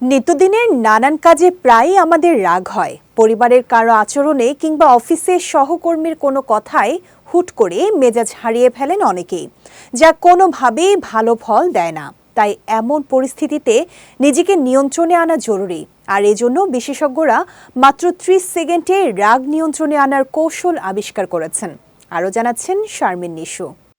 নিত্যদিনের নানান কাজে প্রায়ই আমাদের রাগ হয়। পরিবারের কারও আচরণে কিংবা অফিসের সহকর্মীর কোনো কথায় হুট করে মেজাজ হারিয়ে ফেলেন অনেকেই, যা কোনোভাবেই ভালো ফল দেয় না। তাই এমন পরিস্থিতিতে নিজেকে নিয়ন্ত্রণে আনা জরুরি। আর এজন্য বিশেষজ্ঞরা মাত্র ত্রিশ সেকেন্ডে রাগ নিয়ন্ত্রণে আনার কৌশল আবিষ্কার করেছেন। আরও জানাচ্ছেন শারমিন নিশু।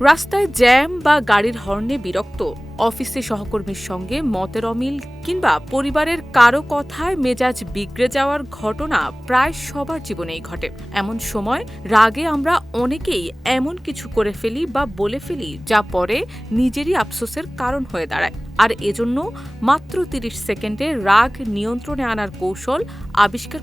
রাস্তায় জ্যাম বা গাড়ির হর্নে বিরক্ত, অফিসে সহকর্মীর সঙ্গে মতের অমিল কিংবা পরিবারের কারও কথায় মেজাজ বিগড়ে যাওয়ার ঘটনা প্রায় সবার জীবনেই ঘটে। এমন সময় রাগে আমরা অনেকেই এমন কিছু করে ফেলি বা বলে ফেলি যা পরে নিজেরই আফসোসের কারণ হয়ে দাঁড়ায়। আর এজন্য মাত্র তিরিশ সেকেন্ডে রাগ নিয়ন্ত্রণে আনার কৌশল আবিষ্কার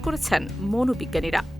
করেছেন মনোবিজ্ঞানীরা।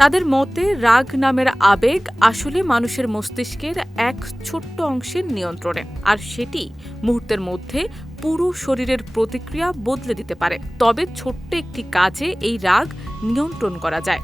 তাদের মতে রাগ নামের আবেগ আসলে মানুষের মস্তিষ্কের এক ছোট্ট অংশের নিয়ন্ত্রণে, আর সেটি মুহূর্তের মধ্যে পুরো শরীরের প্রতিক্রিয়া বদলে দিতে পারে। তবে ছোট্ট একটি কাজে এই রাগ নিয়ন্ত্রণ করা যায়।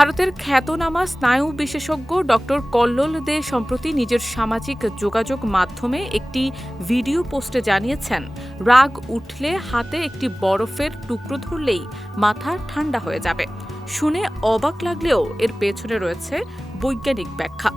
ভারতের খ্যাতনামা স্নায়ু বিশেষজ্ঞ ডক্টর কল্লোল দে সম্প্রতি নিজের সামাজিক যোগাযোগ মাধ্যমে একটি ভিডিও পোস্টে জানিয়েছেন, রাগ উঠলে হাতে একটি বরফের টুকরো ধরলেই মাথা ঠান্ডা হয়ে যাবে। শুনে অবাক লাগলেও এর পেছনে রয়েছে বৈজ্ঞানিক ব্যাখ্যা।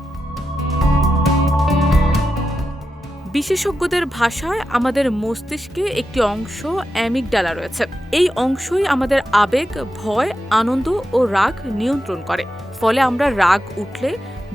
বিশেষজ্ঞদের ভাষায় আমাদের মস্তিষ্কে একটি অংশ অ্যামিগডালা রয়েছে এই অংশই আমাদের আবেগ ভয় আনন্দ ও রাগ নিয়ন্ত্রণ করে ফলে আমরা রাগ উঠলে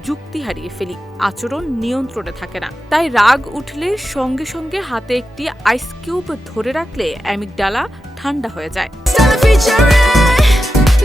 যুক্তি হারিয়ে ফেলি আচরণ নিয়ন্ত্রণে থাকে না তাই রাগ উঠলে সঙ্গে সঙ্গে হাতে একটি আইস কিউব ধরে রাখলে অ্যামিগডালা ঠান্ডা হয়ে যায়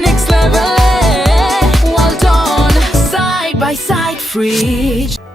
next level. Well done, side by side.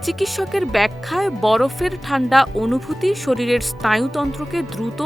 চিকিৎসকের ব্যাখ্যায় বরফের ঠান্ডা অনুভূতি শরীরের স্নায়ুতন্ত্রকে দ্রুত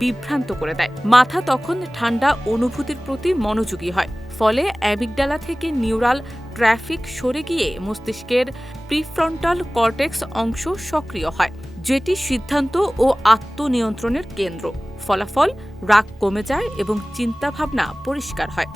বিভ্রান্ত করে দেয়। মাথা তখন ঠান্ডা অনুভূতির প্রতি মনোযোগী হয়। ফলে অ্যাবিগডালা থেকে নিউরাল ট্র্যাফিক সরে গিয়ে মস্তিষ্কের প্রিফ্রন্টাল কর্টেক্স অংশ সক্রিয় হয়, যেটি সিদ্ধান্ত ও আত্মনিয়ন্ত্রণের কেন্দ্র। ফলাফল রাগ কমে যায় এবং চিন্তাভাবনা পরিষ্কার হয়।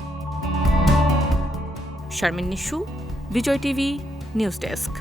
Sharmin Nishu, Bijoy TV, news desk.